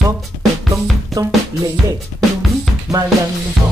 Pop, tom, tom, lele, lulu, mayang.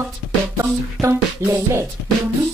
pot, tom, tom, lele, loulou,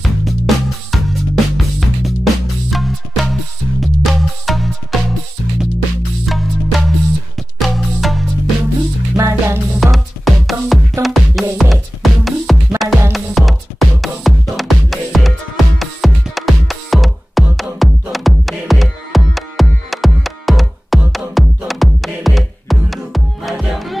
对。